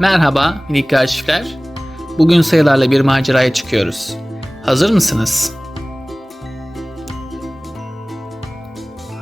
Merhaba minik kaşifler. Bugün sayılarla bir maceraya çıkıyoruz. Hazır mısınız?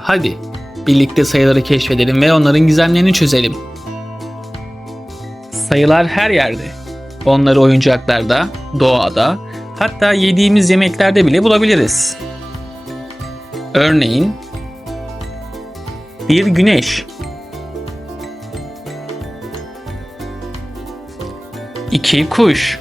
Hadi birlikte sayıları keşfedelim ve onların gizemlerini çözelim. Sayılar her yerde. Onları oyuncaklarda, doğada, hatta yediğimiz yemeklerde bile bulabiliriz. Örneğin bir güneş, iki kuş,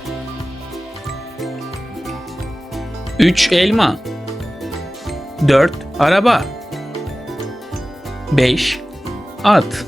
üç elma, dört araba, beş at,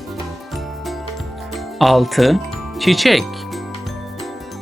altı çiçek,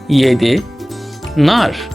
yedi nar,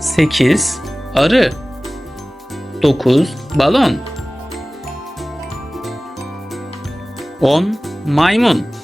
sekiz arı, dokuz balon, on maymun.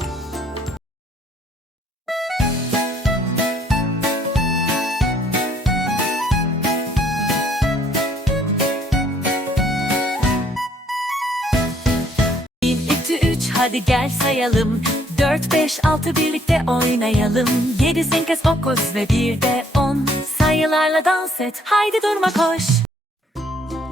Hadi gel sayalım. Dört, beş, altı birlikte oynayalım. Yedi, sekiz, dokuz ve bir de on. Sayılarla dans et, haydi durma koş.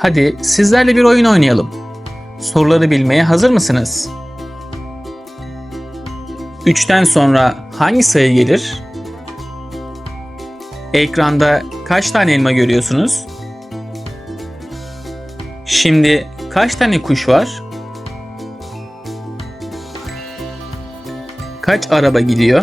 Hadi sizlerle bir oyun oynayalım. Soruları bilmeye hazır mısınız? 3'ten sonra hangi sayı gelir? Ekranda kaç tane elma görüyorsunuz? Şimdi kaç tane kuş var? Kaç araba gidiyor?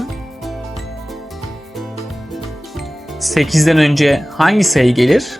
8'den önce hangi sayı gelir?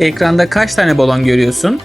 Ekranda kaç tane balon görüyorsun?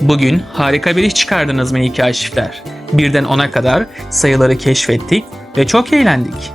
Bugün harika bir iş çıkardınız mı iki? Birden 10'a kadar sayıları keşfettik ve çok eğlendik.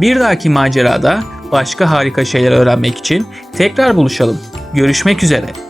Bir dahaki macerada başka harika şeyler öğrenmek için tekrar buluşalım. Görüşmek üzere.